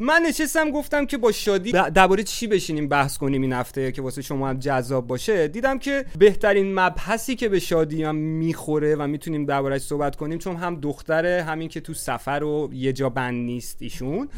من نشستم گفتم که با شادی درباره چی بشینیم بحث کنیم این هفته که واسه شما هم جذاب باشه؟ دیدم که بهترین مبحثی که به شادی هم می‌خوره و می‌تونیم دربارهش صحبت کنیم چون هم دختره همین که تو سفر و یه جا بند نیست ایشون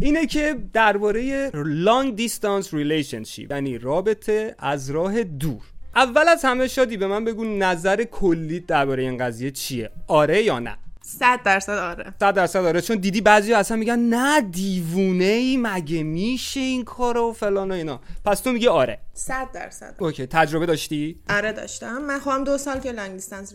اینه که درباره long distance relationship یعنی رابطه از راه دور. اول از همه شادی به من بگو نظر کلی درباره این قضیه چیه؟ آره یا نه؟ صد درصد آره. صد درصد آره. چون دیدی بعضی اصلا میگن نه دیوونه ای مگه میشه این کارو و فلان و اینا. پس تو میگی آره. صد درصد. okay تجربه داشتی؟ آره داشتم. من خواهم دو سال که long distance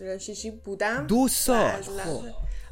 relationship بودم. دو سال؟ خب.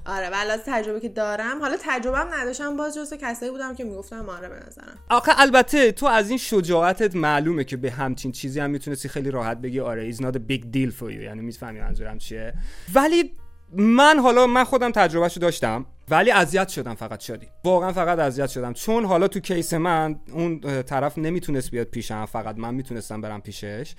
آره و از تجربه که دارم. حالا تجربه هم نداشتم. باز جزو کسایی بودم که می‌گفتم آره به نظرم. آخه البته تو از این شجاعتت معلومه که به همچین چیزی هم می‌تونستی خیلی راحت بگی آره is not a big deal for you. یعنی می‌فهمی منظورم چیه؟ ولی من حالا من خودم تجربهشو داشتم. ولی اذیت شدم فقط شدی واقعا فقط اذیت شدم. چون حالا تو case من اون طرف نمی‌تونست بیاد پیشم فقط من می‌تونستم برم پیشش.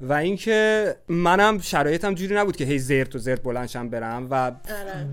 و اینکه منم شرایطم جوری نبود که هی زرت و زرت بلندشم برم و آره.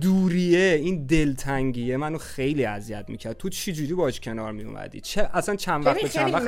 دوریه این دلتنگیه منو خیلی اذیت می‌کرد. تو چی جوری باش کنار میومدی چه اصلا چند وقت چند وقت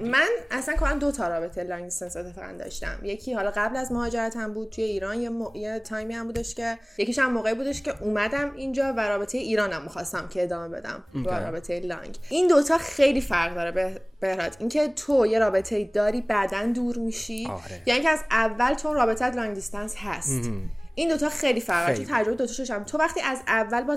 من اصلا کلا دو تا رابطه long distance اتفاقا داشتم. یکی حالا قبل از مهاجرتم بود توی ایران یه, م... یه تایمی هم بودش که یکیش هم موقعی بودش که اومدم اینجا و رابطه ایرانم می‌خواستم که ادامه بدم با رابطه long. این دوتا خیلی فرق داره به بهرات. اینکه تو یه رابطه داری بعدا دور میشی. آره. یعنی که از اول تو رابطه long distance هست. این دوتا خیلی فرق تو تجربه دوتا شدم تو وقتی از اول با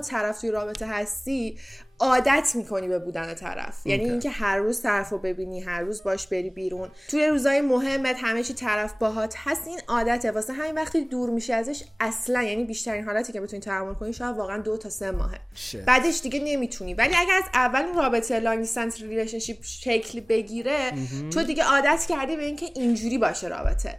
طرف توی رابطه هستی عادت می‌کنی به بودن طرف. یعنی اینکه هر روز طرف رو ببینی هر روز باش بری بیرون. توی روزای مهمت همه چی طرف باهات هست. این عادته. واسه همین وقتی دور میشه ازش اصلا یعنی بیشترین حالتی که بتونی تحمل کنی شاید واقعا دو تا سه ماهه. بعدش دیگه نمی‌تونی. ولی اگر از اول اون رابطه long distance relationship شکل بگیره تو دیگه عادت کردی به اینکه اینجوری باشه رابطه.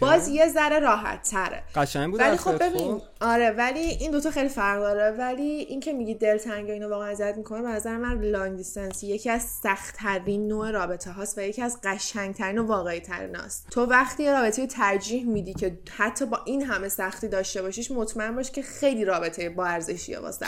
باز یه ذره راحت تره قشنگ بود ولی خب ببین آره ولی این دوتا خیلی فرق داره. ولی اینکه میگی دلتنگ اینو واقعا می‌کنه به نظر من لانگ دیستنس یکی از سختترین نوع رابطه هاست و یکی از قشنگترین و واقعی ترین است تو وقتی یه رابطه رو ترجیح میدی که حتی با این همه سختی داشته باشیش مطمئن باش که خیلی رابطه با ارزشیه واسه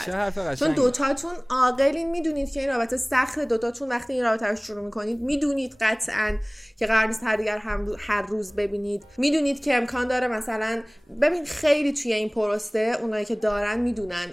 چون دوتاتون عاقلین می‌دونید که این رابطه سخته. دوتاتون وقتی این رابطه رو شروع می‌کنید می‌دونید قطعا که قرار نیست هر هم هر روز ببینید. می‌دونید که امکان داره مثلا ببین خیلی توی این پروسته اونایی که دارن می‌دونن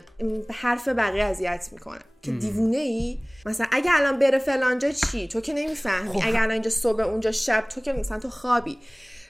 حرف بقیه اذیت می‌کنن. که دیوونه ای مثلا اگه الان بره فلانجا چی؟ تو که نمی‌فهمی. خب. اگه الان اینجا صبح اونجا شب تو که مثلا تو خوابی.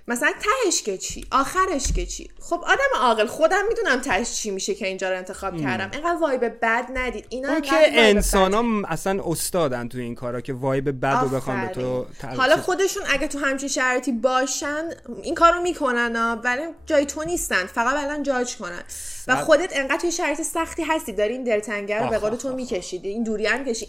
مثلا تهش که چی؟ آخرش که چی؟ خب آدم عاقل خودم می‌دونم تهش چی میشه که اینجا رو انتخاب کردم. اینقدر وایب بد ندید. اینا اون که انسان ها اصلا استادن تو این کارا که وایب بد رو بخوام به تو حالا خودشون اگه تو همچین شرایطی باشن این کارو می‌کنن ولی جای تو نیستن. فقط الان جاج کنن. و خودت انقدر توی شرایط سختی هستی. داری این دلتنگر رو به قول تو میکشیدی. این دوری هم کشی.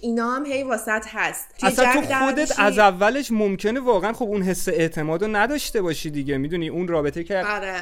اینا هم هی واسط هست. اصلا تو خودت از اولش ممکنه واقعا خب اون حس اعتماد رو نداشته باشی. دیگه می‌دونی اون رابطه که آره.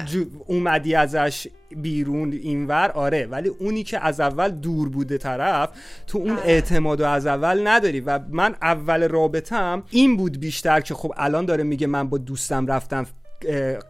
اومدی ازش بیرون اینور آره ولی اونی که از اول دور بوده طرف تو اون آره. اعتماد و از اول نداری و من اول رابطم این بود بیشتر که خب الان داره میگه من با دوستم رفتم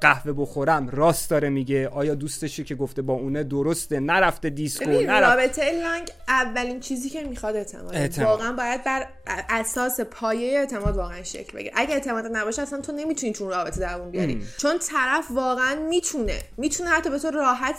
قهوه بخورم راست داره میگه. آیا دوستشی که گفته با اونه؟ درسته. نرفته دیسکو نرفت... رابطه لانگ اولین چیزی که می‌خواد اعتماد. اعتماد. واقعا باید بر اساس پایه اعتماد واقعا شکل بگیره. اگه اعتماد نباشه اصلا تو نمی‌تونی تو رابطه دووم بیاری. چون طرف واقعا می‌تونه. می‌تونه حتی به تو راحت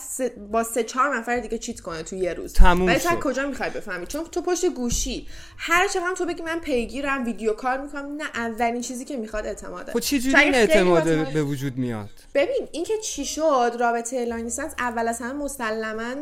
با سه چهار نفر دیگه cheat کنه تو یه روز. تموم ولی کجا می‌خوای بفهمی؟ چون تو پشت گوشی. هر چقدر تو بگی من پیگیرم video call می‌کنم نه اولین چیزی که می‌خواد اعتماده. خب چه جوری اعتماد به وجود میاد. ببین اینکه چی شد رابطه long اول از همه مسلما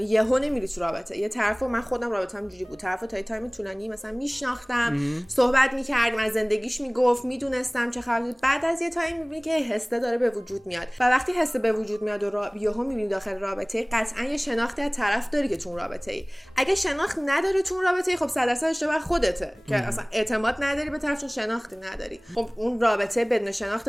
یهو نمیری تو رابطه. یه طرفو من خودم رابطه هم جوری بود. طرفو تا تایم طولانی مثلا میشناختم صحبت می‌کردیم از زندگیش می‌گفت می‌دونستم چه خبر بعد از یه تایم می‌بینی که حسه داره به وجود میاد. و وقتی حسه به وجود میاد و را... یهو می‌بینی داخل رابطه قطعا یه شناختی از طرف داری که تو رابطه ای اگه شناخت نداره تو رابطه خب 100 درصد اشتباه خودته. که اصلا اعتماد نداری به طرف چون شناختی نداری. خب اون رابطه بدون شناخت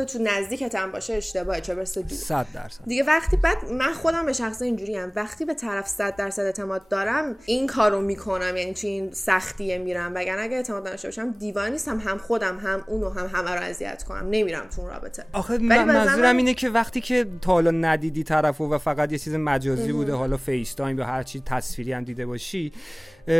تو نزدیکت هم باشه اشتباهه چه برسه دور 100 درصد. دیگه وقتی بعد من خودم به شخص اینجوری ام. وقتی به طرف 100 درصد اعتماد دارم این کارو می‌کنم. یعنی تو این سختیه میرم. وگرنه اگه اعتماد نداشته باشم دیوانه نیستم. هم خودم هم اونو هم همه رو اذیت کنم. نمیرم تو رابطه. آخه منظورم اینه که وقتی که تا حالا ندیدی طرفو و فقط یه چیز مجازی بوده حالا فیس تایم یا هر چی تصویری هم دیده باشی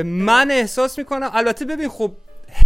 من احساس می‌کنم البته ببین خب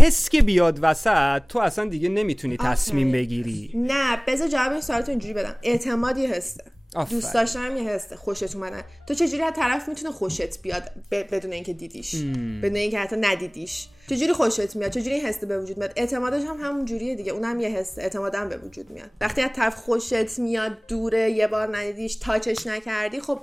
حس که بیاد وسط تو اصلا دیگه نمی‌تونی تصمیم بگیری. نه بذار جواب این سوالتو اینجوری بدم. اعتمادی حسه. دوست داشتن هم یه حسه. خوشت اومدن. تو چجوری از طرف می‌تونه خوشت بیاد بدون اینکه دیدیش؟ بدون اینکه حتی ندیدیش. چجوری خوشت میاد؟ چجوری حس به وجود میاد؟ اعتمادش هم همون جوریه دیگه. اونم یه حس اعتمادم به وجود میاد. وقتی از طرف خوشت میاد دوره یه بار ندیدیش تاچش نکردی خب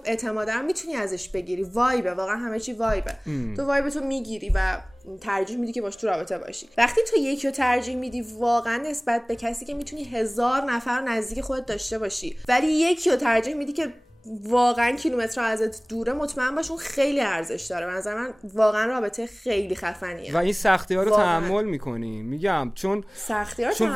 اعتمادم می‌تونی ازش بگیری. وایبه. واقعا همه چی وایبه. تو وایب تو می‌گیری و ترجیح میدی که باش تو رابطه باشی. وقتی تو یکی رو ترجیح میدی واقعا نسبت به کسی که می‌تونی هزار نفر نزدیک خودت داشته باشی. ولی یکی رو ترجیح میدی که واقعا کیلومتر ازت دوره مطمئن باش اون خیلی ارزش داره. به نظر من واقعا رابطه خیلی خفنیه. و این سختی ها رو تحمل می‌کنی. میگم چون سختی ها چون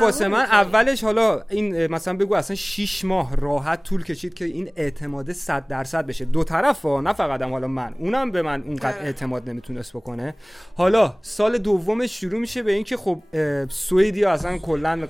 واسه من اولش حالا این مثلا بگو اصلا 6 ماه راحت طول کشید که این اعتماد 100 درصد بشه. دو طرف ها نه فقط هم حالا من اونم به من اونقدر اعتماد نمی‌تونست بکنه. حالا سال دومش شروع میشه به اینکه خب سوئدی اصلا کلا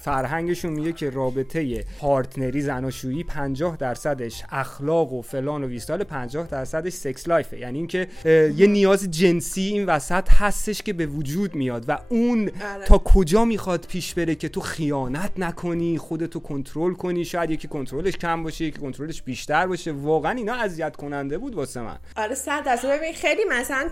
فرهنگشون میگه که رابطه پارتنری زناشویی 50 درصدش اخلاق و فلان و ویستال 50 درصدش سکس لایفه یعنی اینکه یه نیاز جنسی این وسط هستش که به وجود میاد و اون آره. تا کجا می‌خواد پیش بره که تو خیانت نکنی خودتو کنترل کنی. شاید یکی کنترلش کم باشه یکی کنترلش بیشتر باشه. واقعا اینا اذیت کننده بود واسه من. آره 100 درصد. ببین خیلی مثلا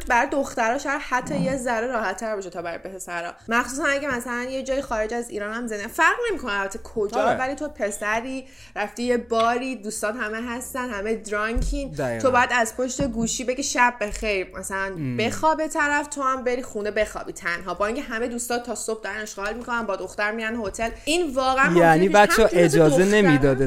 برای دخترها شاید حتی یه ذره راحت‌تر باشه تا برای پسرا مخصوصا اگه مثلا یه جای خارج از ایران هم زنده. فرق نمی‌کنه البته کجا آره. ولی تو پسری رفتی یه باری دوستان همه هستن همه درانکین. دقیقاً. تو باید از پشت گوشی بگی شب بخیر. مثلا بخوابه طرف تو هم بری خونه بخوابی تنها. با اینکه همه دوستان تا صبح دارن اشغال می‌کنن با دختر میرن هتل. این واقعا یعنی بچه اجازه نمی‌داده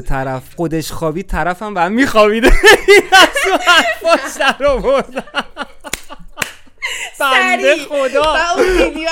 طرف خودش خوابید طرفم هم میخوابیده. از در آوردن. بنده. خدا. و اون ویدیو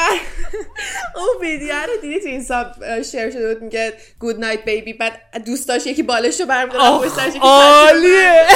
اون ویدیو رو دیدی تو اینستا share شده بود میگه good night baby بعد دوستاش یکی بالش رو برمیدارن آخ، پشت سرش یکی عالیه.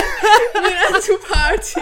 میرن تو پارتی.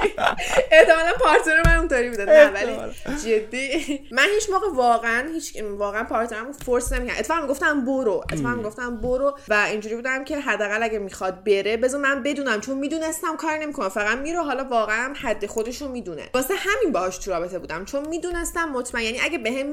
احتمالا partner من اونطوری بوده نه ولی. جدی. من هیچ موقع واقعا هیچ واقعا partner مو force نمی‌کردم. اتفاقا می‌گفتم برو اتفاقا می‌گفتم برو و اینجوری بودم که حداقل اگه می‌خواد بره بذار من بدونم چون می‌دونستم کار نمی‌کنه. فقط میره حالا واقعا حد خودش رو می‌دونه. واسه همین باهاش تو رابطه بودم چون می‌دونستم مطمئن یعنی اگه بهم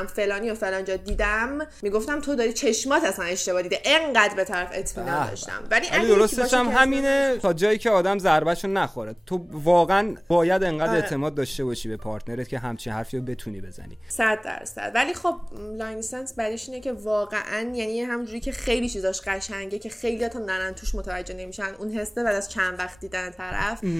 میگفتنم فلانی و فلان جا دیدم می‌گفتم تو داری چشمات اصلا اشتباه دیده انقدر به طرف اطمینان. داشتم. ولی درستش هم همینه تا جایی که آدم ضربهشو نخوره. تو واقعا باید انقدر آره. اعتماد داشته باشی به partner ت که همچین حرفی رو بتونی بزنی. صد درصد. ولی خب long distance بعدش اینه که واقعا یعنی همونجوری که خیلی چیزاش قشنگه که خیلی تا نرن توش متوجه نمیشن. اون حسه بعد از چند وقت دیدن طرف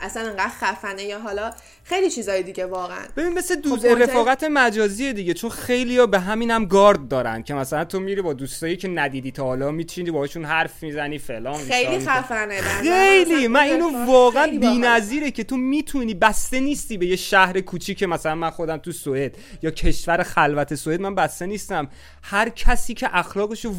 اصلا انقدر خفنه یا حالا خیلی چیزای دیگه واقعا. ببین مثل دوز خب، منتهی- رفاقت مجازی دیگه. چون خیلی ها به همین هم گارد دارن که مثلا تو میری با دوستایی که ندیدی تا حالا میچینی باهاشون حرف می‌زنی فلان خیلی خفنه خیلی. من این اینو واقعا. بی‌نظیره که تو می‌تونی بسته نیستی به یه شهر کوچیک مثلا من خودم تو سوئد یا کشور خلوت سوئد من بسته نیستم. هر کسی که اخلاقشو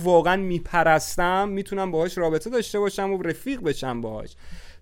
واقعا میپرستم می‌تونم باهاش رابطه داشته باشم و رفیق بشم باهاش.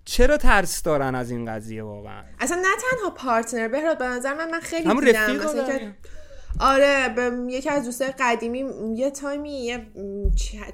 چرا ترس دارن از این قضیه واقعا؟ اصلا نه تنها partner بهراد به نظر من من خیلی دیدم. مثلا. که آره به یکی از دوستای قدیمی یه تایمی یه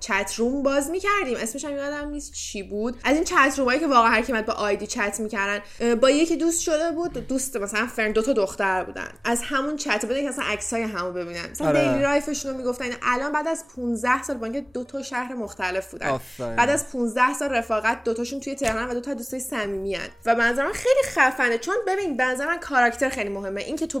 chat room باز می‌کردیم. اسمش هم یادم نیست چی بود. از این chat room ایی که واقعا هر کی با ID چت می‌کردن با یکی دوست شده بود دوست مثلا friend دو تا دختر بودن. از همون چت بودن که اصلا عکسای همو ببینن. مثلا آره. daily life شون رو می‌گفتن. الان بعد از 15 سال با اینکه دو تا شهر مختلف بودن. آفرین. بعد از 15 سال رفاقت دوتاشون توی تهران و دو تا دوستای صمیمی و به نظر من خیلی خفنه. چون ببین به نظر من کاراکتر خیلی مهمه. اینکه تو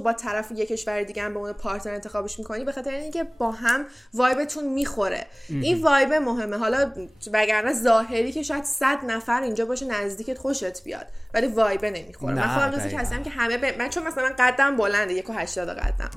با طرف یه کشور دیگه هم به عنوان پارتنر انتخابش می‌کنی به خاطر اینکه با هم وایبتون می‌خوره. این وایب مهمه. حالا وگرنه ظاهری که شاید 100 نفر اینجا باشه نزدیکت خوشت بیاد ولی وایب نمی‌خوره. من خودم دقیقاً. کسی که همه به... من چون مثلا قدم بلنده یک و هشتاد قدم.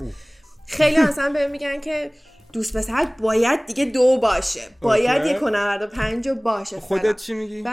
خیلی مثلا بهم میگن که دوست پسر باید دیگه دو باشه. باید. یک و 95 باشه. خودت چی میگی؟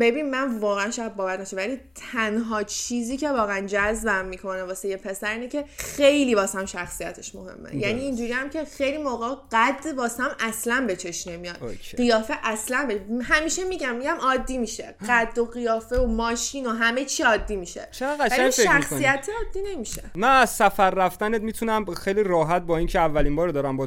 ببین من واقعا شاید باور نشه ولی تنها چیزی که واقعا جذبم می‌کنه واسه یه پسر اینه که خیلی واسم شخصیتش مهمه. یعنی اینجوری هم که خیلی موقع قد واسم اصلا به چشم نمیاد. قیافه اصلا به... همیشه میگم میگم عادی میشه. قد و قیافه و ماشین و همه چی عادی میشه. ولی. شخصیت عادی نمیشه. من از سفر رفتنت می‌تونم خیلی راحت با اینکه اولین بار دارم با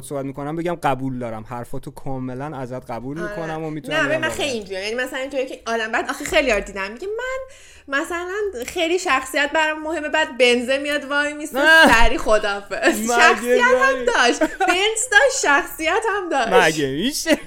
صحبت می‌کنم بگم قبول دارم. حرفاتو کاملا ازت قبول می‌کنم و می‌تونم نه من. خیلی اینجوری. یعنی مثلا اینطوری که آدم بعد آخه خیلی یاد دیدم میگه من مثلا خیلی شخصیت برام مهمه بعد بنزه میاد وای میسته سری خدافظ شخصیت هم داشت. بنز داشت شخصیت هم داشت. مگه میشه؟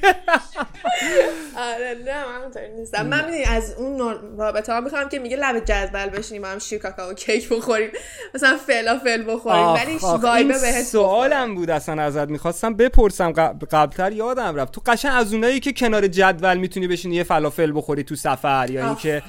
آره نه من نیستم. من از اون رابطه ها می‌خوام که میگه لب جدول بشینیم با هم شیر کاکائو کیک بخوریم. مثلا فلافل بخوریم. ولی وایبه بهت سوالم بود اصلا ازت. می‌خواستم بپرسم قبلتر یادم رفت. تو قشن از اونایی که کنار جدول می‌تونی بشینی یه فلافل بخوری تو سفر یا اینکه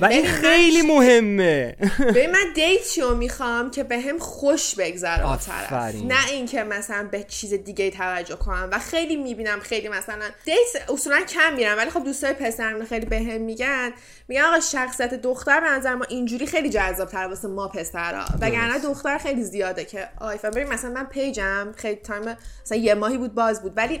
و این خیلی مهمه. به من date یو می‌خوام که به هم خوش بگذره با طرف. نه اینکه مثلا به چیز دیگه توجه کنم. و خیلی می‌بینم خیلی مثلا date اصولا کم میرم ولی خب دوستای پسر خیلی به هم میگن. میگن آقا شخصیت دختر به نظر ما اینجوری خیلی جذاب تر واسه ما پسرا. وگرنه دختر خیلی زیاده که آیفون ببین مثلا من page م خیلی تایم مثلا یه ماهی بود باز بود. ولی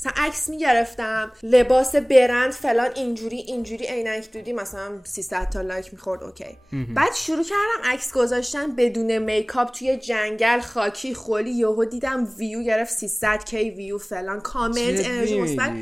مثلا عکس می‌گرفتم لباس برند فلان اینجوری اینجوری عینک دودی مثلا 300 تا لایک می‌خورد okay. بعد شروع کردم عکس گذاشتن بدون makeup توی جنگل خاکی خلی یهو دیدم ویو گرفت 300 K view فلان کامنت انرژی مثبت.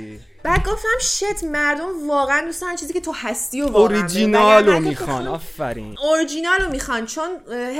بعد گفتم shit مردم واقعا دوست دارن چیزی که تو هستی و واقعا اوریجینال رو می‌خوان آفرین. اوریجینال رو می‌خوان چون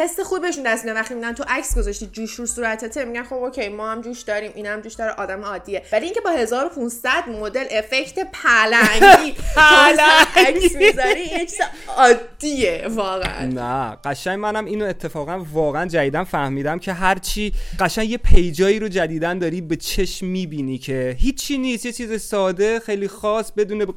حس خوب بهشون دست میده وقتی می‌بینن تو عکس گذاشتی جوش رو صورتته میگن خب okay ما هم جوش داریم اینم جوش داره آدم عادیه. ولی اینکه با 1500 مدل effect پلنگی عکس می‌ذاری یه چیز عادیه واقعا. نه قشنگ منم اینو اتفاقا واقعا جدیدا فهمیدم که هرچی قشنگ یه page ایی رو جدیدا داری به چشم می‌بینی که هیچی نیست یه چیز ساده خیلی خاص بدون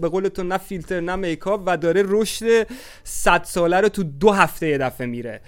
به قول تو نه فیلتر نه makeup و داره رشد 100 ساله رو تو دو هفته یه دفعه میره.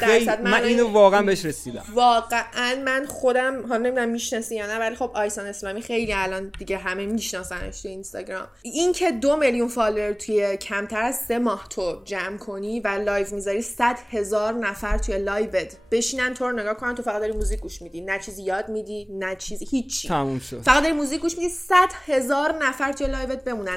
درصد. من, اینو واقعا بهش رسیدم. واقعا من خودم حالا نمی‌دونم می‌شناسی یا نه ولی خب آیسان اسلامی خیلی الان دیگه همه میشناسنش تو اینستاگرام. این که دو میلیون follower توی کمتر از سه ماه تو جمع کنی و live می‌ذاری 100 هزار نفر توی live ت بشینن تو رو نگاه کنن تو فقط داری موزیک گوش میدی. نه چیزی یاد میدی نه چیزی هیچی. تموم شد. فقط داری موزیک گوش میدی 100 هزار نفر توی live ت بمونن.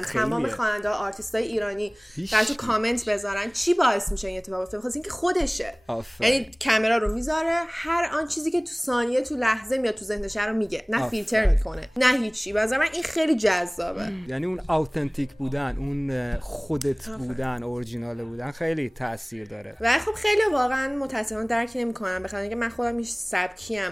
تمام خواننده آرتیست های ایرانی در تو کامنت بذارن. چی باعث میشه این اتفاق بیفته؟ اینکه خودشه. یعنی کامرا رو می‌ذاره هر آن چیزی که تو ثانیه تو لحظه میاد تو ذهنش رو میگه. نه فیلتر می‌کنه نه هیچی. به من این خیلی جذابه. یعنی اون authentic بودن اون خودت بودن اورجینال بودن خیلی تاثیر داره. و خب خیلی واقعا متاسفانه درک نمی‌کنم. به خاطر اینکه من خودم همین سبکیم.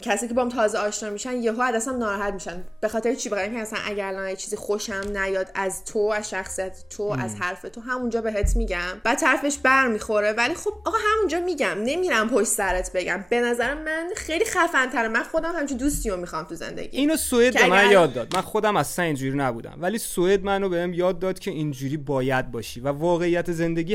کسی که بام تازه آشنا میشن یهو دستم ناراحت میشن. به خاطر چی؟ بخاطر اینکه اصلا اگر الان چیزی خوشم نیاد از تو از شخصیت تو از حرف تو. همونجا بهت میگم. بعد طرفش بر می‌خوره ولی خب آقا همونجا میگم. نمیرم پشت سرت بگم. به نظر من خیلی خفن تره من خودم همچین دوستی رو می‌خوام تو زندگی. اینو سوئد به من یاد داد. من خودم اصلا اینجوری نبودم. ولی سوئد منو بهم یاد داد که اینجوری باید باشی و واقعیت زندگی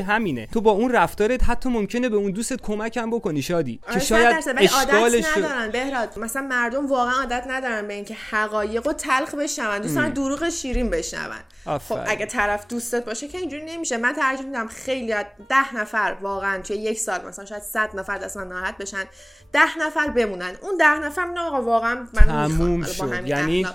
همینه. تو با اون رفتارت حتی ممکنه به اون دوستت کمکم بکنی شادی. که شاید اشکالش ندارن. بهراد مثلا مردم واقعا عادت ندارن به اینکه حقایق و تلخ بشنون. دوستان دروغ شیرین بشنون. خب اگه طرف دوستت باشه که اینجوری نمیشه. من ترجیح میدم خیلی ده نفر واقعا توی یک سال مثلا شاید صد نفر دست من ناراحت بشن ده نفر بمونن. اون ده نفر من آقا واقعا من تموم شد. یعنی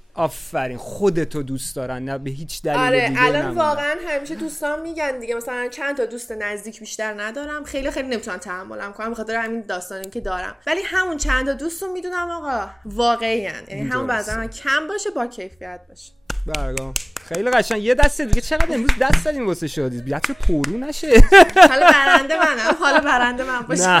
آفرین خودتو دوست دارن نه به هیچ دلیل آره دیگه الان واقعا همیشه دوستان میگن دیگه مثلا چند تا دوست نزدیک بیشتر ندارم. خیلی خیلی نمی‌تونم تحملم کنم بخاطر همین داستانی که دارم. ولی همون چند تا دوستو می‌دونم آقا واقعا یعنی همون بعضا کم باشه با کیفیت باشه. برگام. خیلی قشنگ. یه دست دیگه چقدر امروز دست دادیم واسه شادی بیات پرو نشه. حالا برنده منم. حالا برنده من باشه. نه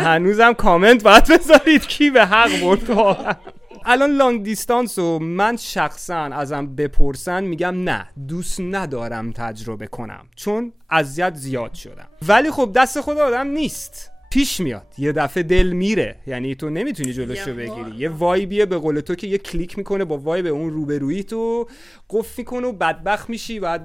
هنوزم کامنت باید بذارید. کی به حق برد؟ الان لانگ دیستانس و من شخصا ازم بپرسن میگم نه دوست ندارم تجربه کنم. چون اذیت زیاد شدم. ولی خب دست خود آدم نیست. پیش میاد. یه دفعه دل میره. یعنی تو نمی‌تونی جلوشو بگیری. یه وایبیه به قول تو که یه کلیک می‌کنه با وایب اون روبرویی تو. قفل می‌کنه و بدبخت میشی. بعد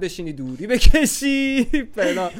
بشینی دوری بکشی. فلا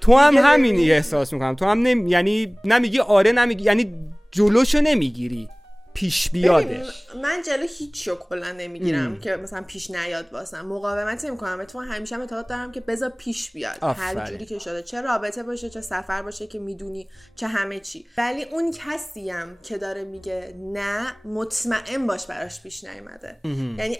تو هم همینی احساس می‌کنم. تو هم نمی... یعنی نمیگی آره نمیگی یعنی جلوشو نمی‌گیری. پیش بیادش. من جلو هیچ شو کلا نمی‌گیرم که مثلا پیش نیاد واسم. مقاومت نمی‌کنم تو همیشه اعتقاد دارم که بذار پیش بیاد. هر جوری که شده. چه رابطه باشه چه سفر باشه که می‌دونی چه همه چی. ولی اون کسیم که داره میگه نه مطمئن باش براش پیش نیومده. یعنی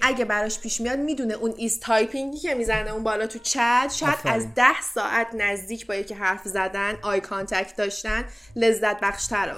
اگه براش پیش میاد می‌دونه اون is typing ی که می‌زنه اون بالا تو چت شاید از ده ساعت نزدیک با یکی حرف زدن eye contact داشتن لذت بخش تره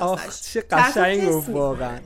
چه قشنگ واقعا.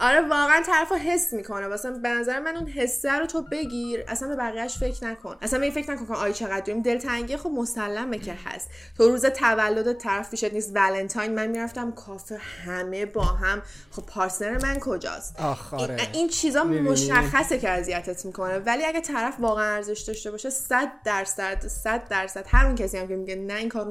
آره واقعا طرف حس می‌کنه واسه به نظر من اون حسه رو تو بگیر. اصلا به بقیهش فکر نکن. اصلا به فکر نکن که آی چقدر داریم. دلتنگی خب مسلمه که هست. تو روز تولد طرف پیشت نیست. ولنتاین من می‌رفتم کافه همه با هم. خب پارتنر من کجاست؟ آخ آره. این, این چیزا مشخصه که اذیتت می‌کنه. ولی اگه طرف واقعا ارزش داشته باشه 100 درصد 100 درصد همون کسی هم که میگه نه این کارو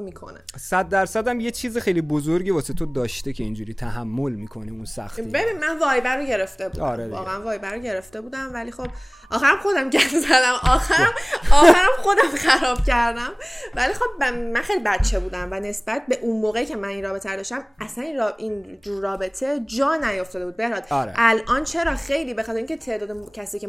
می‌کنه. 100 درصد هم یه چیز خیلی بزرگی واسه تو داشته که اینجوری تحمل می‌کنی اون سختی. ببین من وایبر رو گرفته بودم. آره واقعا وایبر رو گرفته بودم. ولی خب آخرم خودم گند زدم. آخرم آخرم خودم خراب کردم. ولی خب من خیلی بچه بودم و نسبت به اون موقعی که من این رابطه داشتم اصلا این, را... این رابطه جا نیافتاده بود. بهراد آره. الان چرا خیلی به خاطر اینکه تعداد کسی که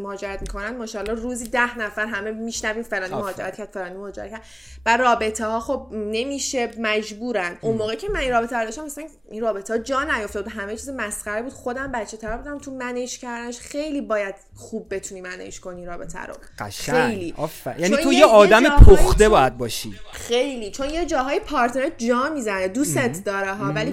مهاجرت می‌کنن ماشاءالله روزی ده نفر همه میشنویم فلانی مهاجرت کرد فلانی مهاجرت کرد. و رابطه ها خب نمیشه مجبورن. اون موقع که من این رابطه داشتم مثلا این رابطه ها جا نیافتاده بود. همه چیز مسخره بود. خودم بچه تر بودم تو manage کردنش خیلی باید خوب بتونی manage کنی رابطه رو. خیلی. یعنی تو یه آدم پخته باید باشی. خیلی. چون یه جاهای partner جا می‌زنه دوستت داره ها ولی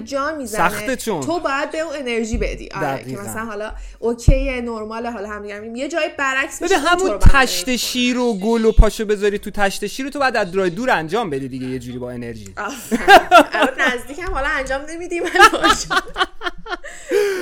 جا می‌زنه. سخته چون. تو باید به اون انرژی بدی. آره که مثلا حالا okay نرمال حالا هم میگم یه جای برعکس بده همون تشت شیر و گل و پاشو بذاری تو تشت شیر تو بعد از دور دور انجام بدی دیگه یه جوری با انرژی. نزدیکم حالا انجام نمیدیم.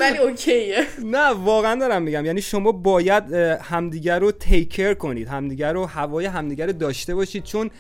ولی اوکیه. نه واقعا دارم میگم. یعنی شما باید همدیگر رو تیکر کنید. همدیگر رو هوای همدیگر رو داشته باشید. چون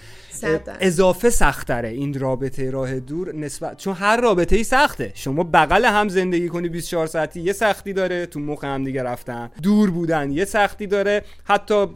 اضافه سختره این رابطه راه دور. نسبت چون هر رابطه ای سخته. شما بغل هم زندگی کنی 24 ساعتی یه سختی داره. تو مخ هم دیگه رفتن. دور بودن یه سختی داره. حتی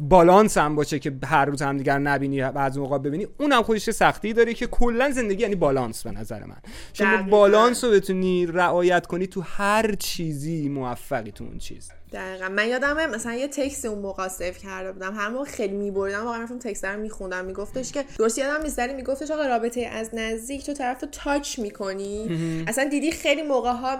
بالانس هم باشه که هر روز هم دیگر نبینی بعضی موقع ببینی اونم خودش سختی داره که کلا زندگی یعنی بالانس به نظر من. شما بالانس رو بتونی رعایت کنی تو هر چیزی موفقی تو اون چیز. دقیقا. من یادمه مثلا یه تکس اون موقع سیف کرده بودم. هر موقع خیلی میبردم واقعا رفتم تکس رو میخوندم. میگفتش که درست یادم نیست ولی میگفتش آقا رابطه از نزدیک تو طرف رو تاچ می‌کنی. اصلا دیدی خیلی موقع ها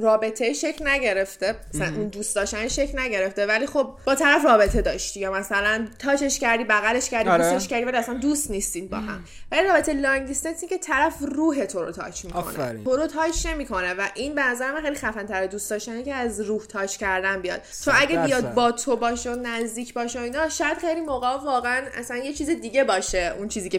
رابطه شکل نگرفته. مثلا اون دوست داشتن شکل نگرفته ولی خب با طرف رابطه داشتی. یا مثلا تاچش کردی بغلش کردی آره. دوستش کردی ولی اصلا دوست نیستین با هم. ولی رابطه long distance که طرف روح تو رو touch می‌کنه. تو رو touch نمی‌کنه. و این به نظر من خیلی خفن تر دوست داشتن که از روح touch کردن بیاد. تو اگه بیاد با تو باشه و نزدیک باشه و اینا شاید خیلی موقع واقعا اصلا یه چیز دیگه باشه اون چیزی که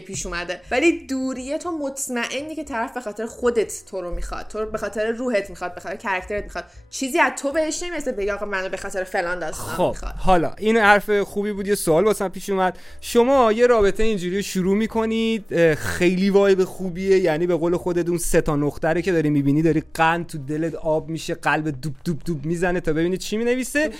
پیش اومده. ولی دوریه تو مطمئنی که طرف به خاطر خودت تو رو می‌خواد تو رو به خاطر روحت می‌خواد به خاطر character ت می‌خواد. چیزی از تو بهش نمی‌رسه بگی آقا منو به خاطر فلان داستان خب می‌خواد. حالا این حرف خوبی بود یه سوال واسم پیش اومد. شما یه رابطه اینجوری شروع می‌کنید خیلی vibe خوبیه یعنی به قول خودت اون سه تا نقطه که داری می‌بینی داری قند تو دلت آب میشه قلب دوب دوب دوب می‌زنه تا ببینید چی می‌نویسه؟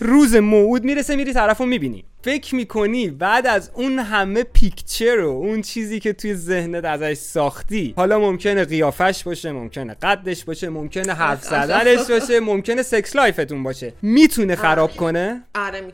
روز موعود می‌رسه میری طرفو می‌بینی. فکر می‌کنی بعد از اون همه picture و اون چیزی که توی ذهنت ازش ساختی حالا ممکنه قیافش باشه ممکنه قدش باشه ممکنه حرف زدنش باشه ممکنه sex life تون باشه. می‌تونه خراب کنه؟ آره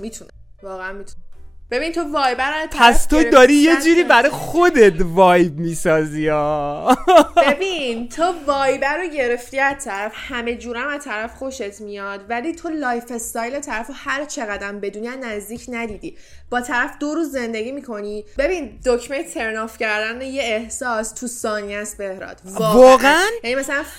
می‌تونه. واقعا می‌تونه. ببین تو vibe رو پس تو داری یه جوری برای خودت vibe می‌سازی ها ببین تو vibe رو گرفتی از طرف همه جورم از طرف خوشت میاد ولی تو lifestyle طرف هر چقدر بدونی نزدیک ندیدی. با طرف دو روز زندگی می‌کنی. ببین دکمه ترناف کردن یه احساس تو ثانیه است بهراد. واقعا. یعنی مثلا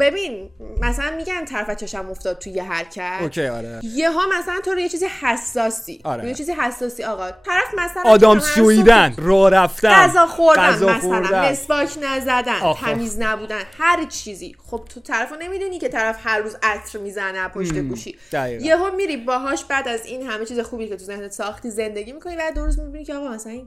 ببین مثلا میگن طرف چشم افتاد توی یه حرکت. اوکی آره. یه ها مثلا تو یه چیزی حساسی آره. یه چیزی حساسی آقا طرف مثلا آدام شویدن راه رفتن غذا خوردن غذا مثلا مسواک نزدن تمیز نبودن هر چیزی. خب تو طرفو نمی‌دونی که طرف هر روز عطر می‌زنه پشت گوشی. یهو میری باهاش بعد از این همه چیز خوبی که تو ذهنت ساختی زندگی می‌کنی و دو روز می‌بینی که آقا مثلا این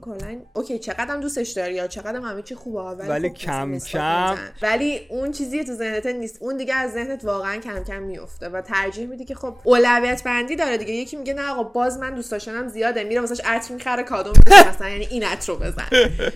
کلا اوکی چقدرم دوستش داری یا چقدرم همه چی خوبه ولی, ولی خب کم کم ولی اون چیزی تو ذهنت نیست. اون دیگه از ذهنت واقعا کم کم میفته و ترجیح میدی که خب اولویت بندی داره دیگه. یکی میگه نه آقا باز من دوست داشتنم زیاده میره واسش عطر می‌خره کادو میده مثلا یعنی این عطر رو بزن.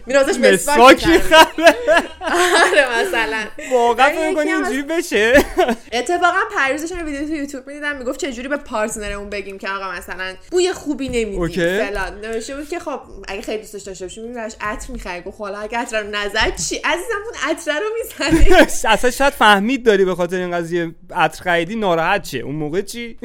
میره واسش مسواک می‌خره. آره مثلا. واقعا فکر کنی اینجوری بشه؟ اتفاقا پریروزش ویدیو تو یوتیوب می‌دیدم می‌گفت چه جوری به پارتنر اون بگیم که آقا مثلا بوی خوبی نمیدی فلان. نوشته بود که خب اگه خیلی دوستش داشته باشی میبینیش عطر می‌خری گفت حالا اگه عطر رو نزد چی؟ عزیزم اون عطر رو می‌زنی اصلا شاید فهمید داری به خاطر این قضیه عطر خریدی ناراحت چه اون موقع چی؟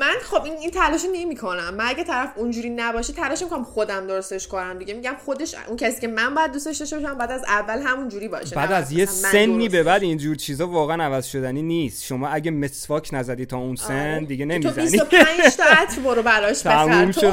من خب این این تلاش نمی کنم من اگه طرف اونجوری نباشه تلاش می‌کنم خودم درستش کنم دیگه. میگم خودش اون کسی که من باید دوستش داشته باشم بعد از اول همون جوری باشه. بعد از یه سنی به بعد اینجور چیزا واقعا عوض شدنی نیست. شما اگه مسواک نزدی تا اون سن آره. دیگه تو نمی‌زنی. 25 تا عطر برو براش بخر. تو.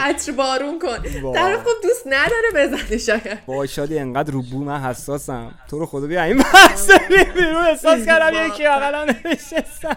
عطر بارون کن. وای. طرف خب دوست نداره بزنه شاید. با شادی انقدر رو بو من حساسم. تو رو خدا بیا این بحث بیرون. احساس کردم یکی اقلا نشستم.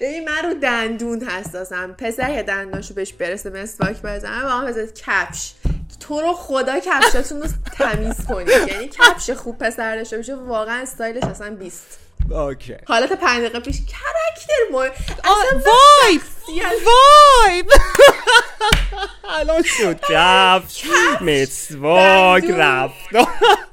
این من رو دندون حساسم. پسر که دندانشو بهش برسه مسواک بزنه. با هم کفش. تو رو خدا کفشاتون رو تمیز کنید. یعنی کفش خوب پسر داشته باشه واقعا استایلش اصلا بیست. اوکی. حالت پنج دقیقه پیش کرکتر مهم اصلا وایب وایب الان شد. کفش مسواک. رفت.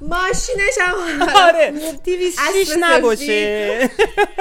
ماشینش هم آره. اسب نباشه.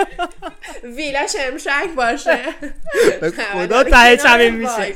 ویلاش امشک باشه. خدا ته چمین وایب. میشه.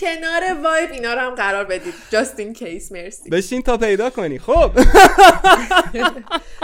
کنار vibe اینا رو هم قرار بدید. just in case مرسی. بشین تا پیدا کنی. خب.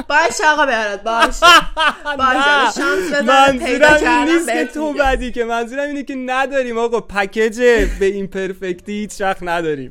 باشه آقا بهراد باشه. باشه. شانس بزن پیدا کردم تو میگم. که منظورم اینه که نداریم آقا package به این perfect ی هیچ وقت نداریم.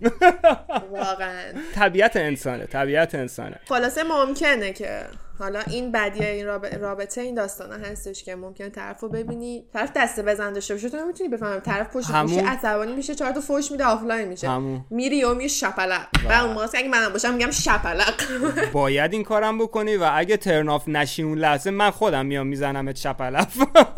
واقعا. طبیعت انسانه طبیعت انسانه. خلاصه ممکنه که. حالا این بدیه این راب- رابطه این داستانه هستش که ممکنه طرف رو ببینی طرف دسته بزن داشته باشه. تو نمی‌تونی بفهمی؟ طرف پشت همون- عصبانی میشه چهار تا فوش میده آفلاین میشه. همون. میری و میری شپلق. و اون موقع اگه منم باشم میگم شپلق. باید این کارم بکنی و اگه ترناف نشی اون لحظه من خودم میام می‌زنم چپلف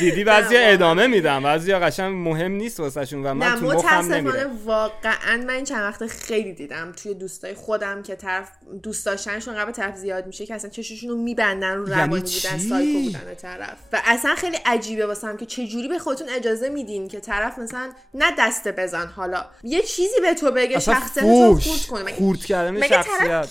دیدی بعضی. ادامه میدم بعضی قشنگ مهم نیست واسهشون و من تو مخم نمیره واقعا من این چند وقت خیلی دیدم توی دوستای خودم که طرف دوست داشتنشون قبل طرف زیاد میشه که اصلا چششون رو میبندن رو یعنی روانی بودن؟ سایکو بودن طرف و اصلا خیلی عجیبه واسم که چه جوری به خودتون اجازه میدین که طرف مثلا نه دسته بزن حالا یه چیزی به تو بگه شخصیت تو فوش خورد کنه مگه- خورد کردن مگه شخصیت طرف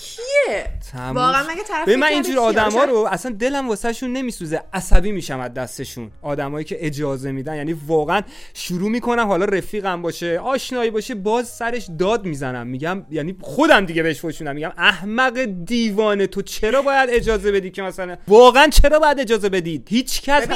کیه واقعا. مگه طرف ببین من اینجور؟ آدما رو اصلا دلم واسهشون نمیسوزه عصبی میشم از دستشون آدمایی که اجازه میدن یعنی واقعا شروع می‌کنم حالا رفیقم باشه آشنایی باشه باز سرش داد می‌زنم میگم یعنی خودم دیگه بهش فوشونم میگم احمق دیوانه. تو چرا باید اجازه بدی که مثلا واقعا چرا باید اجازه بدید؟ هیچ کس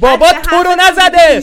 بابا تو رو نزده!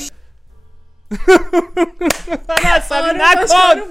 من عصبی نکن.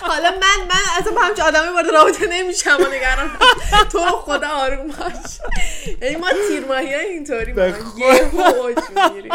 حالا من من اصلا با همچه آدمی وارد رابطه نمیشم و نگران تو خدا آروم باش. یعنی ما تیرماهی های اینطوری به ما اوج می‌گیریم.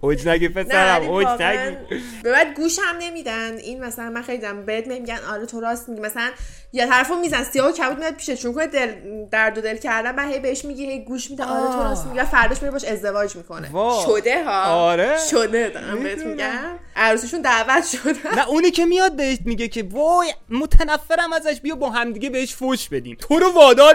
اوج نگی پسرم اوج نگی. به بعد گوش هم نمیدن. این مثلا من خیلی دیدم بهت میگن آره تو راست میگی. مثلا یا طرفو میزن سیاه و کبود میاد پیشت چون دل درد و دل کردن بعد هی بهش میگی هی گوش میده آره تو راست میگی. فرداش میره باش ازدواج می‌کنه. شده ها. آره. شده دارم بهت. میگم. عروسیشون دعوت شده نه اونی که میاد بهش میگه که وای متنفرم ازش بیا با همدیگه بهش فوش بدیم. تو رو وادار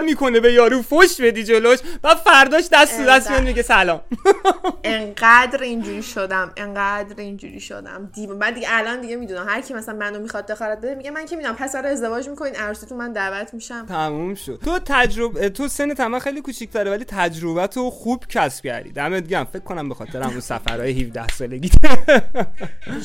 می‌کنه به یارو فوش بدی جلوش. و فرداش دست تو دست میاد میگه سلام. انقدر اینجوری شدم انقدر اینجوری شدم. دیو بعد دیگه الان دیگه می‌دونم. هر کی مثلا منو می‌خواد دخالت بده میگه من که می‌دونم. پسر ازدواج می‌کنین عروسیتون من دعوت میشم. تموم شد. تو تجربه تو سن تمام خیلی کوچیک‌تره ولی تجربه تو خوب کسب کردی. دمت گرم. فکر کنم به خاطر همون سفرهای 17 سالگی.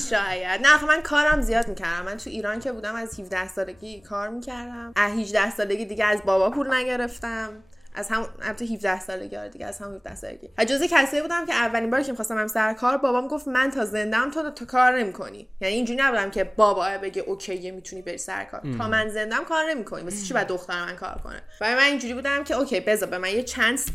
شاید. نه آخه من کارم زیاد می‌کردم. من تو ایران که بودم از 17 سالگی کار می‌کردم. از 18 سالگی دیگه از بابا پول نگرفتم. از هم البته 17 سالگی آره دیگه از هم 17 سالگی. جزء کسایی بودم که اولین بار که می‌خواستم هم سر کار بابام گفت من تا زندم تو تو کار نمی‌کنی. یعنی اینجوری نبودم که بابا بگه okay می‌تونی بری سر کار. تا من زندم کار نمی‌کنی. مثل چی بعد دختر من کار کنه؟ و من اینجوری بودم که okay بذار به من یه chance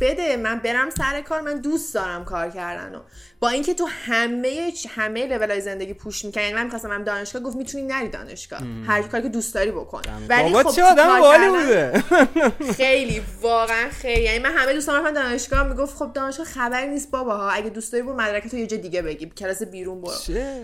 بده. من برم سر کار. من دوست دارم کار کردن و با اینکه تو همه همه لولای زندگی پوش می‌کنی یعنی من می‌خواستم هم دانشگاه گفت می‌تونی نری دانشگاه. هر کاری که دوست داری بکن. بابا خب چه آدم کردن- بوده. خیلی واقعا خیلی. یعنی من همه دوستان رفتن دانشگاه می‌گفت خب دانشگاه خبری نیست بابا ها اگه دوست داری برو مدرک تو یه جا دیگه بگی. کلاس بیرون برو؟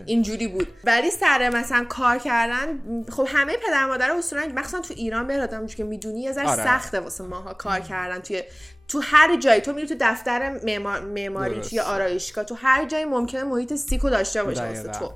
اینجوری بود. ولی سر مثلا کار کردن خب همه پدر مادر اصولا مخصوصا تو ایران به آدم که می‌دونی یه ذره آره. سخته واسه ماها کار کردن توی تو هر جایی تو میری تو دفتر معمار- معماری. توی آرایشگاه تو هر جایی ممکنه محیط سیکو داشته باشه واسه تو.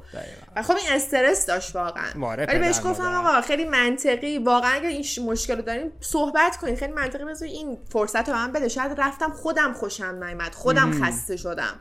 و خب این استرس داشت واقعا. ولی بهش گفتم. آقا خیلی منطقی. واقعا اگر این مشکل رو داریم صحبت کنید خیلی منطقی. بذار این فرصت رو من بده. شاید رفتم خودم خوشم نیامد خودم خسته شدم.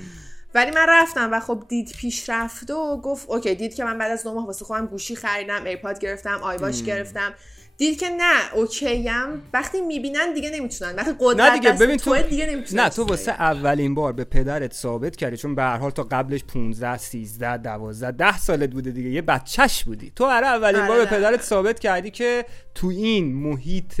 ولی من رفتم و خب دید پیش رفته و گفت okay دید که من بعد از دو ماه واسه خودم گوشی خریدم ایرپاد گرفتم iWatch گرفتم. دید که نه اوکیم وقتی می‌بینن دیگه نمی‌تونن. وقتی قدرت نه دیگه ببین تو دیگه نمی‌تونن نه تو واسه اولین بار به پدرت ثابت کردی چون به هر حال تا قبلش 15 13 12 10 سالت بوده دیگه یه بچهش بودی. تو برای اولین آره بار به نه. پدرت ثابت کردی که تو این محیط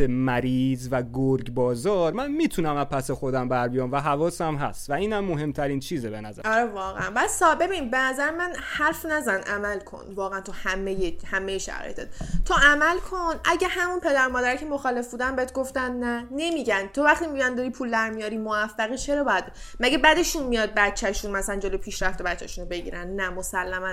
مریض و گرگ بازار من می‌تونم از پس خودم بر بیام و حواسم هست. و اینم مهمترین چیزه به نظر. آره واقعا. بعد سا ببین به نظر من حرف نزن عمل کن. واقعا تو همه همه شرایطت. تو عمل کن. اگه همون پدر مادر که مخالف بودن بهت گفتن نه. نمیگن. تو وقتی میگن داری پول در میاری موفقی چرا باید؟ مگه بعدشون میاد بچهشون مثلا جلو پیشرفت بچهشون رو بگیرن؟ نه مسلما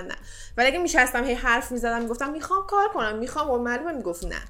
نه. ولی اگه میشستم هی حرف می‌زدم می‌گفتم می‌خوام کار کنم. می‌خوام و معلومه می‌گفت نه.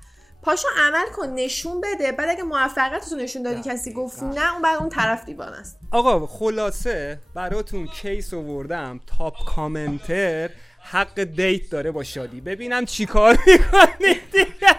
پاشو عمل کن نشون بده. بعد اگه موفقیت تو نشون دادی کسی گفت نه. اون بعد اون طرف دیوانه است. آقا خلاصه براتون کیس آوردم. تاپ کامنتر حق دیت داره با شادی. ببینم چیکار می‌کنید دیگه.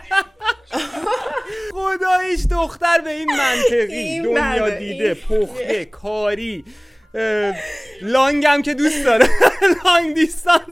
خداییش دختر به این منطقی. دنیا بله، دیده پخته کاری. اه، لانگم که دوست داره. لانگ دیستانس.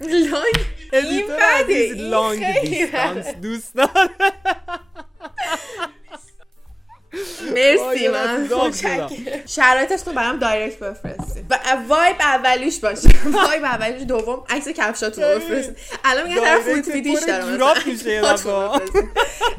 لانگ؟ این ادیتور بده عزیز این لانگ دیستانس. دوست داره. مرسی من. شرایطش رو برام direct بفرستید و vibe اولیش باشه. vibe اولیش دوم عکس کفشاتون رو بفرستید. الان میگن طرف foot fetish پر داره.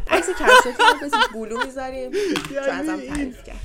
عکس کفشاتون رو بفرستید. blur می‌ذاریم. چون ازم یعنی- تعریف کرد.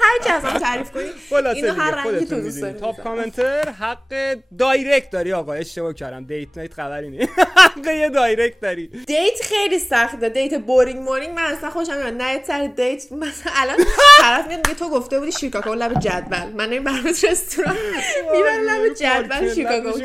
هر کی ازم تعریف کنی اینو هر رنگی تو دوست. داری top. commenter حق direct داری آقا اشتباه کردم. date night خبری نیست. حق یه direct داری. date خیلی سخته. date boring مورینگ من اصلا خوشم میاد نه سر date مثلا الان طرف میاد میگه تو گفته بودی شیکاگو لب جدول. من این برات رستوران. می‌برم لب جدول شیکاگو.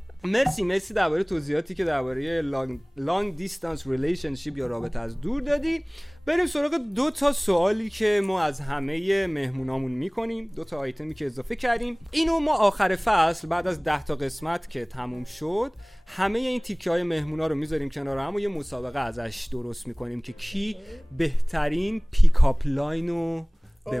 مرسی مرسی درباره توضیحاتی که درباره long long distance relationship یا رابطه از دور دادی. بریم سراغ دو تا سوالی که ما از همه مهمونامون می‌کنیم. دو تا آیتمی که اضافه کردیم. اینو ما آخر فصل بعد از ده تا قسمت که تموم شد همه این تیکه های مهمونا رو می‌ذاریم کنار هم و یه مسابقه ازش درست می‌کنیم که کی بهترین pickup line رو به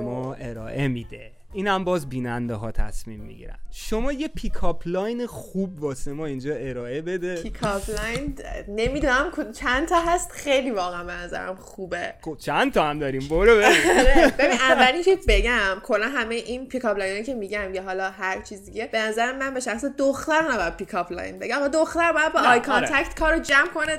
ما ارائه میده. این هم باز بیننده ها تصمیم می‌گیرن. شما یه pickup line خوب واسه ما اینجا ارائه بده. pickup line نمی‌دونم چند تا هست؟ خیلی واقعا به نظرم خوبه. خب، چند تا هم داریم؟ برو آره، ببین اولی که بگم کلا همه این pickup line که میگم یا حالا هر چیز دیگه به نظر من به شخص دختر نباید pickup line بگم. اما دختر باید با eye آره. contact کارو جمع کنه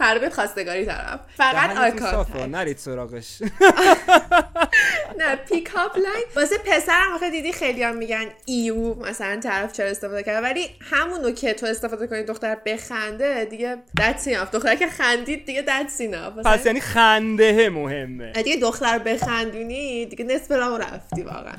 پر به خواستگاری طرف. فقط eye contact. نرید سراغش. نه pickup line. واسه پسرم دیدی خیلی هم میگن ew مثلا طرف چرا استفاده کرد ولی همونو که تو استفاده کنی دختر بخنده دیگه that's enough. دختر که خندید دیگه مثلا پس یعنی خنده مهمه. دیگه دختر بخندونی دیگه نصف راه رفتی واقعا.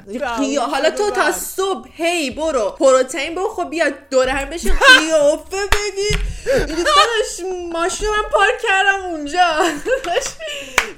حالا تو تا. صبح هی برو. پروتئین برو خب بیا دور هم بشین قیافه بگی. میگی داداش ماشین من پارک کردم اونجا.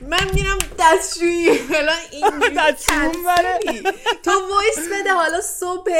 من میرم دستشویی. حالا اینجوری. تو وایس بده حالا صبح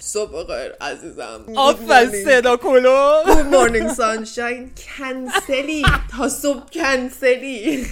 صبح خیر عزیزم. آفر صدا کلو. Good morning sunshine. کنسلی تا صبح کنسلی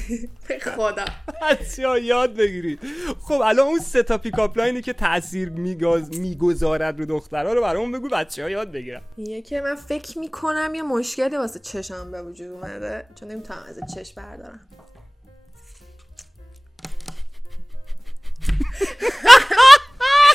خدا. بچه ها یاد بگیرید. خب الان اون سه تا پیکاپ لاینی که تاثیر میگاز می‌گذارد رو دخترها رو برامون بگو بچه ها یاد بگیرن. یه که من فکر می‌کنم یه مشکلی واسه چشم به وجود اومده چون نمی‌تونم از چشم بردارم.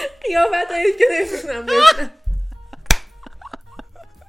قیافت هایی که نمی‌تونم ببینم.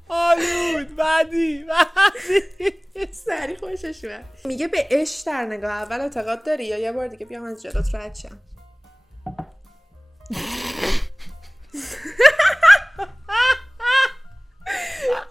آلود بعدی بعدی سری خوشش میاد میگه به عشق در نگاه اول اعتقاد داری یا یه بار دیگه بیام از جلوت رد شم؟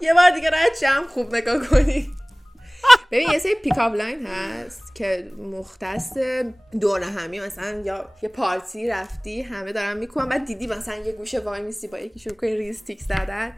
یه بار دیگه رد شم خوب نگاه کنی. ببین یه سری pickup line هست که مختص دور همی. مثلا یا یه پارتی رفتی همه دارن می‌کنن بعد دیدی مثلا یه گوشه وایمیسی با یکی شروع کنی ریز تیک زدن.